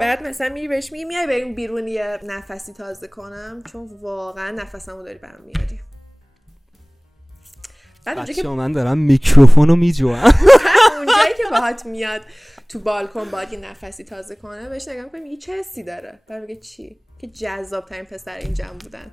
بعد مثلا میری بهش میگی میای بریم بیرون یه نفسی تازه کنم. چون واقعا نفسمو داری برام میاری. بعد اونجا که بچه ها من دارم میکروفونو میجوام اونجایی که باهات میاد تو بالکن باید یه نفسی تازه کنه بهش نگاه می‌کنی میگی چه حسی داره؟ بعد میگه چی؟ که جذاب ترین پسر این جمع بودن.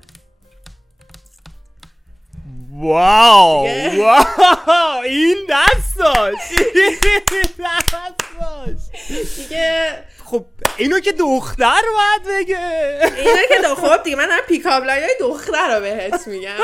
واو. واو! این دستاش! این دستاش دیگه. خب اینو که دختر باید بگه. اینا که خب دیگه من دارم پیکاپ های دختر رو بهت میگم.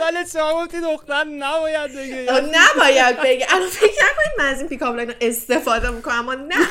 اول شما گفتی دختر نباید بگه. نباید بگه. الان فکر نکنید من از این pickup line استفاده می‌کنم اما نه.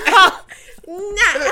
نه.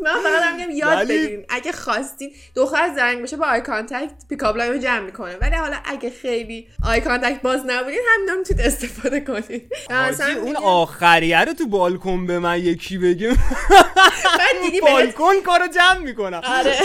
من فقط میگم یاد بگیرین اگه خواستین دختر زنگ بشه با eye contact pickup line رو جمع می‌کنه. ولی حالا اگه خیلی eye contact باز نبودین همینا می‌تونید استفاده کنید اون آخریه رو تو بالکن به من یکی بعد دیدی بهت بالکن کارو جمع می‌کنم. آره.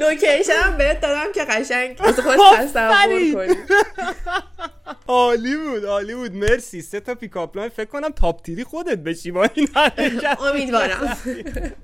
location هم بهت دادم که قشنگ خودت تصور. کنی. عالی بود عالی بود. مرسی. سه تا pickup line فکر کنم top tierی خودت بشی با این امیدوارم.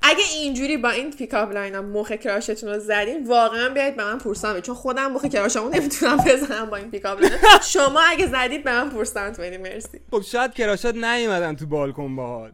اگه اینجوری با این pickup line ها مخ crushتون رو زدین واقعا بیاید به من پورسان بدید. چون خودم مخ crushمو نمی‌تونم بزنم با این pickup line شما اگه زدید به من پورسانت بدید مرسی. خب شاید crushات نیومدن تو بالکن باهات.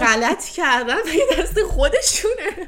غلط کردن. این دست خودشونه.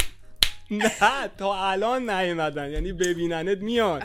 نه تا الان نیومدن. یعنی ببیننت میان.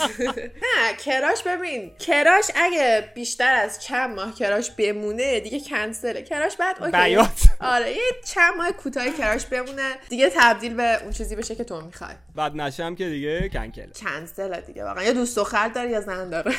نه کراش ببین کراش اگه بیشتر از چند ماه کراش بمونه دیگه کنسله. کراش بعد اوکی. بیات. آره یه چند ماه کوتاه کراش بمونه دیگه تبدیل به اون چیزی بشه که تو می‌خوای. بعد نشم که دیگه کنکل کنسل دیگه واقعا. یا دوست دختر داری یا زن داره.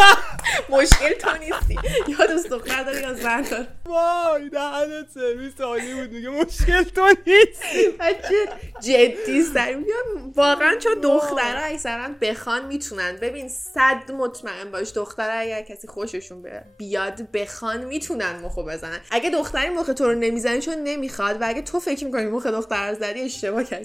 مشکل تو نیستی. یا دوست دختر داری یا زن داره. وای دهنت سرویس عالی بود میگه مشکل تو نیست بچه جدی میگم واقعا چون دخترها اکثرا بخوان می‌تونن. ببین صد مطمئن باش. دختر اگر کسی خوششون بیاد بخوان می‌تونن مخو بزنن. اگه دختری مخ تو رو نمی‌زنه چون نمی‌خواد و اگه تو فکر می‌کنی مخ دختر زدی اشتباه کردی.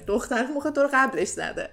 دختر مخ تو رو قبلش زده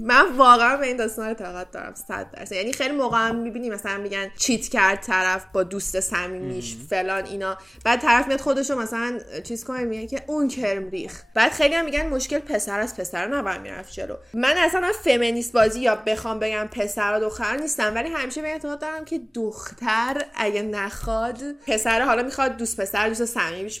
من واقعا به این داستان اعتقاد دارم صد درصد. یعنی خیلی موقع هم می‌بینی مثلا میگن چیت کرد طرف با دوست صمیمیش فلان اینا. بعد طرف میاد خودشو مثلا چیز کنه میگه که اون کرم ریخ بعد خیلی هم میگن مشکل پسر از پسر نباید می‌رفت جلو. من اصلا فمینیست بازی یا بخوام بگم پسر و دختر نیستم ولی همیشه به اعتقاد دارم که دختر اگه نخواد پسر حالا می‌خواد دوست پسر دوست صمیمیش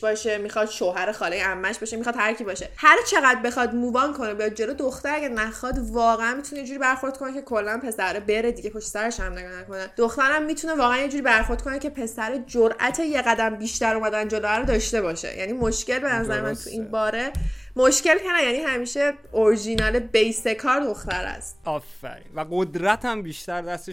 باشه می‌خواد شوهر خاله عمش باشه می‌خواد هر کی باشه. هر چقدر بخواد مووان کنه بیاد جلو دختر اگه نخواد واقعا می‌تونه یه جوری برخورد کنه که کلا پسر بره دیگه پشت سرش هم نگاه نکنه دخترم می‌تونه واقعا یه جوری برخورد کنه که پسر جرأت یه قدم بیشتر اومدن جلو رو داشته باشه یعنی مشکل به نظر من تو. این باره مشکل که نه یعنی همیشه اورجینال بیس کار دختر است. آفرین. و قدرت هم بیشتر دست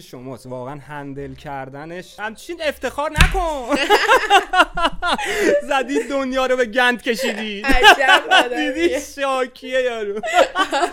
شماست. واقعا هندل کردنش. همچین افتخار نکن. زدید دنیا رو به گند کشیدی. دیدی؟ شاکیه یارو.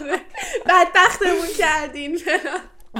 بدبختمون کردین.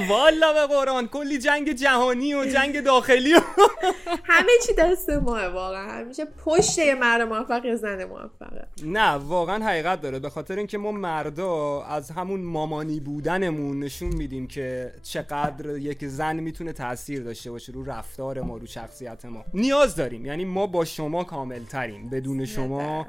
والا به قرآن کلی جنگ جهانی و جنگ داخلی و همه چی دست ماه واقعا. همیشه پشت یه مرد موفق یه زن موفقه. نه واقعا حقیقت داره. به خاطر اینکه ما مردا از همون مامانی بودنمون نشون میدیم که چقدر یک زن می‌تونه تاثیر داشته باشه رو رفتار ما رو شخصیت ما. نیاز داریم. یعنی ما با شما کامل تریم بدون شما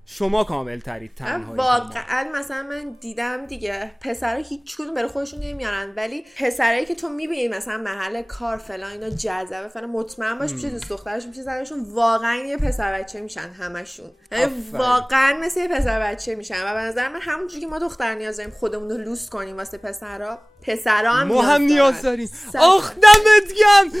شما کامل ترید تنهایی واقعا مثلا من دیدم دیگه پسرا هیچ کدوم برای خودشون نمیارن ولی پسرایی که تو می‌بینی مثلا محل کار فلان اینا جذبه فلان مطمئن باش میشه دوست دخترشون میشه زنشون واقعا یه پسر بچه میشن همشون. یعنی. واقعا مثل یه پسر بچه میشن و به نظر من همونجوری که ما دختر نیاز داریم خودمون رو لوس کنیم واسه پسرا پسرا هم ما هم نیاز داریم. آخ دمت گم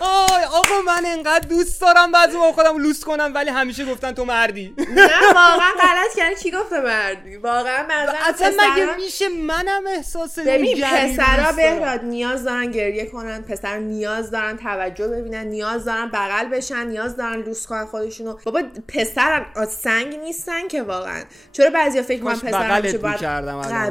آی آقا من انقدر دوست دارم بعضی با خودم لوس کنم ولی همیشه گفتن تو مردی. نه واقعا غلط کردی کی گفته مردی واقعا به نظر من اصلا مگه میشه منم احساس ببین پسرا. بهراد نیاز دارن گریه کنن. پسر نیاز دارن توجه ببینن. نیاز دارن بغل بشن. نیاز دارن لوس کنن خودشونو. بابا پسر از سنگ نیستن که واقعا. چرا بعضیا فکر می‌کنن کاش پسر بغلت همیشه باید می‌کردم الان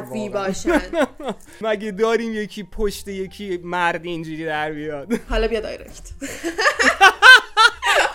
قوی. باشن؟ مگه داریم یکی پشت یکی مرد اینجوری در بیاد؟ حالا بیا دایرکت.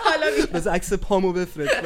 حالا بس عکس پامو بفرست.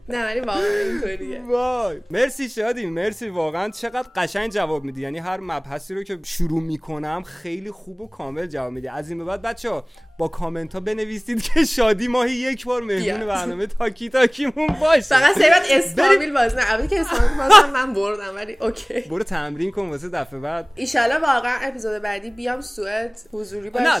نه ولی واقعا اینطوریه وای. مرسی شادی مرسی واقعا. چقدر قشنگ جواب میدی. یعنی هر مبحثی رو که شروع می‌کنم خیلی خوب و کامل جواب میدی. از این به بعد بچه با کامنت ها بنویسید که شادی ماهی یک بار مهمون. برنامه تاکی تاکیمون باشه. فقط سیبت اسپامیل باز نه. البته که اسپامیل باز من بردم ولی اوکی. برو تمرین کن واسه دفعه بعد. ایشالا واقعا اپیزود بعدی بیام سوئد حضوری باشه نه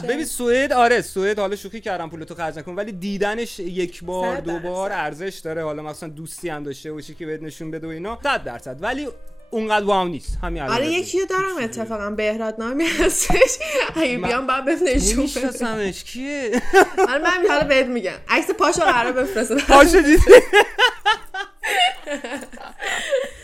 ببین سوئد آره سوئد حالا شوخی کردم پولتو خرج نکن ولی دیدنش یک بار دو بار. ارزش داره. حالا مثلا دوستی هم داشته باشی که بهت نشون بده و اینا 100 درصد. ولی اونقدر واو نیست. همین الان آره بهت یکی. دارم اتفاقا بهراد نامی هستش. اگه من- بیام باید بهم نشون میشناسمش کیه؟ آره من حالا بهت میگم. عکس پاشو قرار بفرستم. پاشو دیدی؟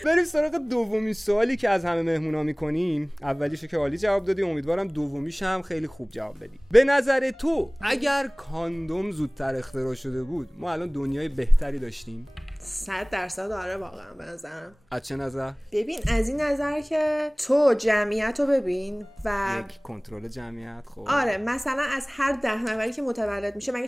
بریم سراغ دومین سوالی که از همه مهمونا می‌کنیم. اولیشو که عالی جواب دادی. امیدوارم دومیش هم خیلی خوب جواب بدی. به نظر تو اگر کاندوم زودتر اختراع شده بود ما الان دنیای بهتری داشتیم. صد درصد آره واقعا به نظرم. از چه نظر؟ ببین از این نظر که تو جمعیت رو ببین و یک کنترل جمعیت خب. آره مثلا از هر ده نفری که متولد میشه مگه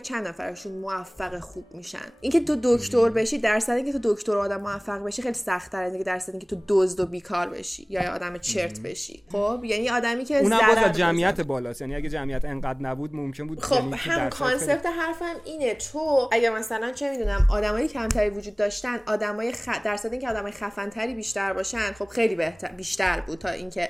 چند نفرشون موفق خوب میشن؟ اینکه تو دکتر بشی درصد اینکه تو دکتر آدم موفق بشی خیلی سخت تر از اینکه درصد اینکه تو دزد و بیکار بشی یا آدم چرت بشی. خب یعنی آدمی که اونم باز. جمعیت بالاست. یعنی اگه جمعیت انقدر نبود ممکن بود خب یعنی هم کانسپت حرفم اینه. تو اگه مثلا چه می‌دونم آدمای کمتری وجود داشتن آدمای خ... درصد اینکه آدمای خفنتری بیشتر باشن خب خیلی بهتر بیشتر بود تا اینکه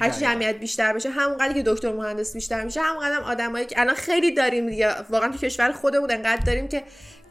دقیقاً. جمعیت بیشتر بشه همونقدر که دکتر مهندس بیشتر میشه همونقدر آدمایی که الان خیلی داریم دیگه واقعا تو کشور خودمون انقدر داریم که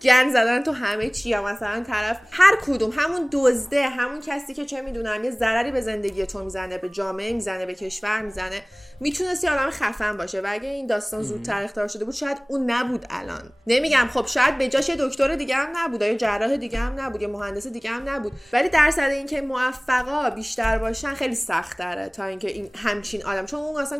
گن زدن تو همه چی یا مثلا طرف هر کدوم همون دزده همون کسی که چه می‌دونم یه ضرری به زندگی تو می‌زنه به جامعه می‌زنه به کشور می‌زنه می‌تونستی آدم خفن باشه. و اگه این داستان زودتر اختراع شده بود شاید اون نبود الان. نمیگم خب شاید به جاش یه دکتر دیگه هم نبود یا یه جراح دیگه هم نبود یا مهندس دیگه هم نبود. ولی درصد اینکه موفقا بیشتر باشن خیلی سخت داره تا اینکه این همچین آدم. چون اون اصلا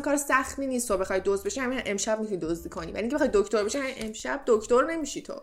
کار سختی نیست تو بخوای دزد بشی. همین امشب می‌تونی دزدی کنی. ولی اینکه بخوای دکتر بشی همین امشب دکتر نمیشی تو.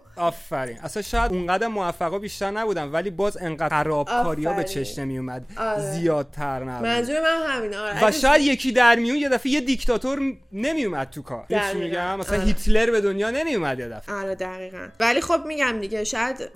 آفرین. اصلا شاید اونقدر موفقا بیشتر نبودن ولی باز انقدر خرابکاری ها به. چشم نمیومد آره. زیادتر نبود. منظور من همینه. آره. و شاید یکی در میون یه دفعه یه دیکتاتور نمیومد تو کار. دقیقاً. میگم؟ مثلا آره. هیتلر به دنیا نمیومد یه دفعه. آره دقیقا. ولی خب میگم دیگه شاید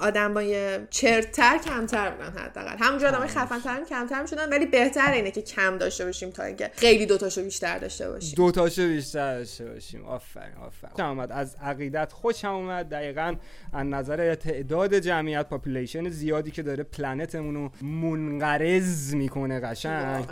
آدمای چرتر کمتر بودن حداقل. همونجور آدمای خفن‌تر هم کمتر می‌شدن ولی بهتر اینه که کم داشته باشیم تا اینکه خیلی دوتاشو بیشتر داشته باشیم. دو تاشو بیشتر داشته باشیم. آفرین آفرین. خوشم اومد. از عقیدت خوشم اومد. دقیقا از نظر تعداد جمعیت population زیادی که داره planetمون رو منقرض می‌کنه قشنگ.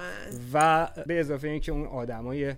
و به اضافه اینکه اون آدمای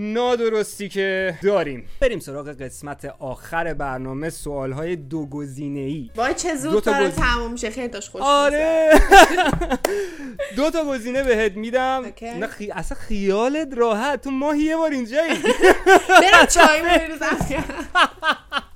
نادرستی که داریم. بریم سراغ قسمت آخر برنامه سوالهای دو گزینه ای وای چه دو زود تا داره گزینه. تموم میشه خیلی داشت خوش آره. دو تا گزینه بهت میدم. نه خی... اصلا خیالت راحت. تو ماهی یه بار اینجایی. برم چای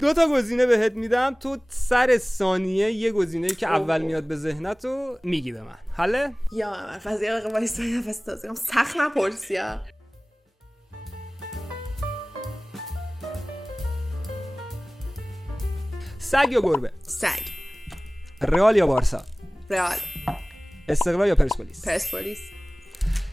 دو تا گزینه بهت میدم. تو سر ثانیه یه گزینه که اول. میاد به ذهنت رو میگی به من. حله یا من فاز یه یه نفس تازه. سخت نپرسی ها. سگ یا گربه؟ سگ. رئال یا بارسا؟ رئال. استقلال یا پرسپولیس؟ پرسپولیس.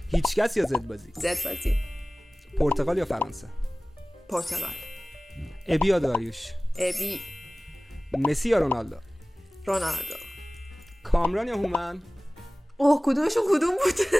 هیچکس یا زد بازی؟ زد بازی. پرتغال یا فرانسه؟ پرتغال. ابی یا داریوش ابی مسی یا رونالدو رونالدو کامران یا هومن؟ اوه کدومشون کدوم بود؟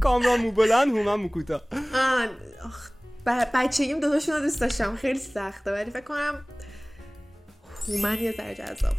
کامران مو بلند هومن مو کوتاه بچگیم دوتاشون رو دوست داشتم. خیلی سخته ولی فکر کنم هومن یه ذره جذاب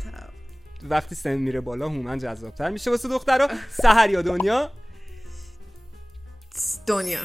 وقتی سن میره بالا هومن جذابتر میشه واسه دخترها. سحر یا دنیا؟ دنیا.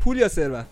پول یا ثروت؟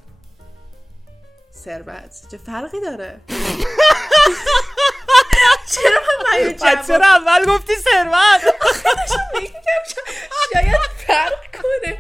ثروت. چه فرقی داره؟ چرا من چرا اول گفتی ثروت؟ شاید فرق کنه.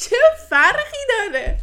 چه فرقی داره؟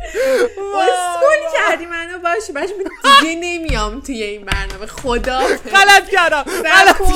اسکول کردی منو باشه باشه دیگه نمیام توی این برنامه. خدا غلط کردم غلط.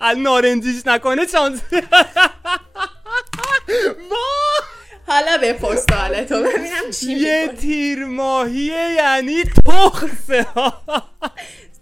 از نارنجیش نکنه وای. حالا بپرس سوالتو ببینم چی یه. تیر ماهیه یعنی تخصه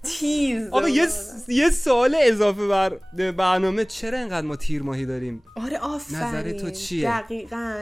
تیز. آقا یه, یه سوال اضافه بر برنامه. چرا انقدر ما تیر ماهی داریم؟ آره آفرین. نظر تو چیه؟ دقیقا.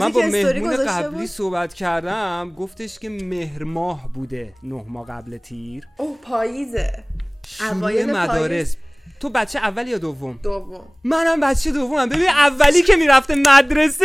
من با مهمون قبلی بود. صحبت کردم. گفتش که مهر ماه بوده نه ماه قبل تیر. اوه پاییزه. شروع مدارس. تو بچه اول یا دوم؟ دوم. منم بچه دومم. ببین اولی که می‌رفته مدرسه.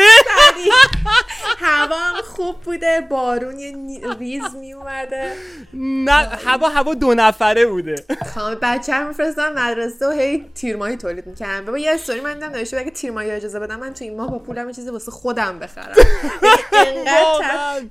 هوا خوب بوده بارون یه ریز می اومده نه هوا هوا دو نفره بوده. کام بچه هم میفرستم مدرسه و هی تیرماهی تولید می‌کنم بابا یه استوری من دیدم نوشته اگه تیرماهی اجازه بدم من تو این ماه با پولم چیزی واسه خودم بخرم.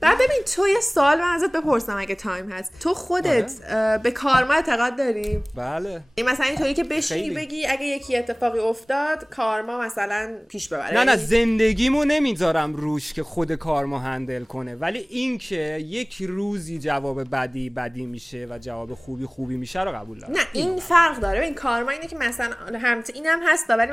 بعد ببین تو یه سوال من ازت بپرسم اگه time هست. تو خودت بله. به karma اعتقاد داری؟ بله. این مثلا اینطوری که بشینی بگی اگه یکی اتفاقی افتاد karma مثلا پیش ببره. نه نه زندگیمو نمی‌ذارم. روش که خود کارما هندل کنه. ولی اینکه یک روزی جواب بدی بدی میشه و جواب خوبی خوبی میشه رو قبول دارم. نه این فرق داره. این کارما اینه که مثلا هم اینم هست ولی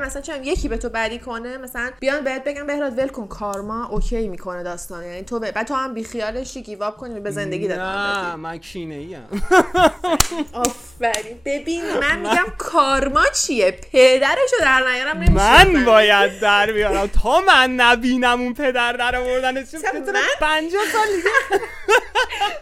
مثلا چون یکی به تو بدی کنه مثلا بیان بهت بگم بهراد ول کن کارما اوکی می‌کنه داستان یعنی تو بعد تو هم بیخیالشی گیواب کنی به زندگی نه من کینه ایم آفرین. ببین من میگم کارما چیه؟ پدرشو در نیارم من باید در بیارم. تا من نبینم اون پدر در آوردن چه من؟ 50 سال دیگه.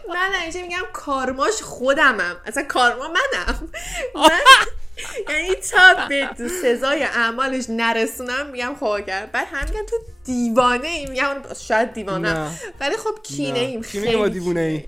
من همیشه میگم کارماش خودمم. اصلا کارما منم. یعنی تا به سزای اعمالش نرسونم میگم خواه کرد بعد هم تو دیوانه ای؟ میگم شاید دیوانه. ولی خب کینه ایم خیلی ما دیوانه ای.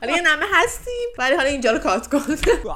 حالا یه نمه هستیم ولی حالا اینجا رو کات کن.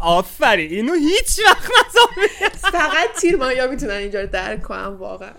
آفرین اینو هیچ وقت فقط تیر مایا می‌تونن اینجا رو درک کنم واقعا.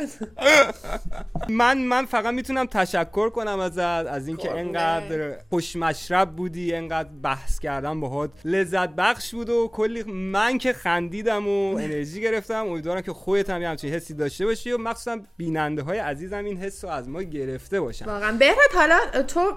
من من فقط می‌تونم تشکر کنم از از اینکه انقدر خوش مشرب بودی انقدر بحث کردم باهات لذت بخش بود و کلی من که خندیدم و انرژی گرفتم امیدوارم که خودت هم همچین حسی داشته باشی و مخصوصا بیننده های عزیزم این حس رو از ما گرفته باشن. واقعا. بهت حالا تو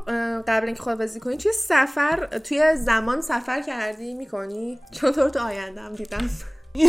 قبل اینکه خدافظی کنی توی سفر توی زمان سفر کردی می‌کنی؟ چون تو آینده دیدم.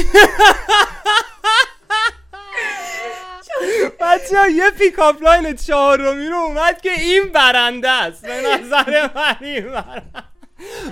بچه ها یه pickup line چهارمی رو اومد که این برنده است. به نظر من این برنده.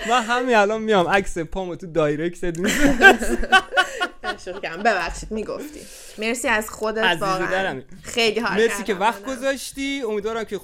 من همین الان میام عکس پامو تو direct کردم ببخشید می‌گفتی. مرسی از خودت واقعا. خیلی حال مرسی که وقت گذاشتی. امیدوارم که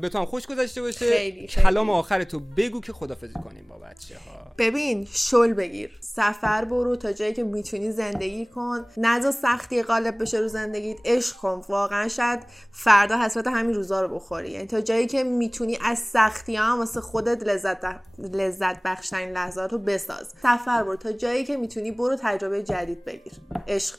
به تو هم خوش گذاشته باشه. کلام آخر تو بگو که خدافزی کنیم با بچه ها ببین شل بگیر. سفر برو تا جایی که می‌تونی زندگی کن. نزا سختی غالب بشه رو زندگیت. عشق کن. واقعا شاید فردا حسرت همین روزا رو بخوری. یعنی تا جایی که می‌تونی از سختی هم واسه خودت لذت لذت بخشترین لحظات رو بساز. سفر برو تا جایی که می‌تونی برو تجربه جدید بگیر. عشق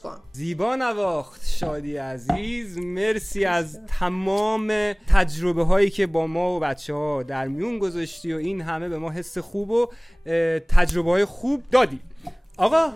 کن. زیبا نواخت شادی عزیز. مرسی از تمام تجربه هایی که با ما و بچه ها در میون گذاشتی و این همه به ما حس خوب و تجربه های خوب دادی. آقا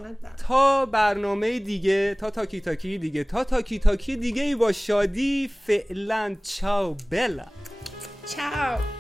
تا برنامه دیگه تا تاکی تاکی دیگه تا تاکی تاکی دیگه ای با شادی فعلا چاو بلا. چاو.